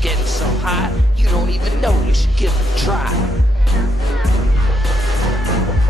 getting so high, you don't even know you should give it a try.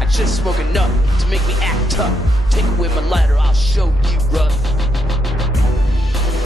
I just smoke enough to make me act tough. Take away my lighter, I'll show you rough.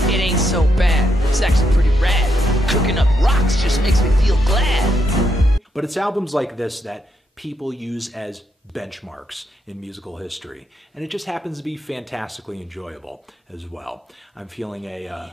It ain't so bad, it's actually pretty rad. Cooking up rocks just makes me feel glad. But it's albums like this that people use as benchmarks in musical history. And it just happens to be fantastically enjoyable as well. I'm feeling a uh,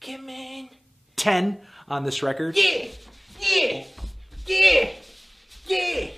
Come on. 10 on this record. Yeah, yeah, yeah, yeah,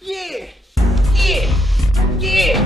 yeah, yeah, yeah,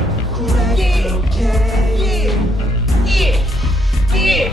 yeah, yeah, yeah.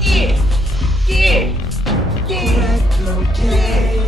Yeah, yeah, yeah, yeah.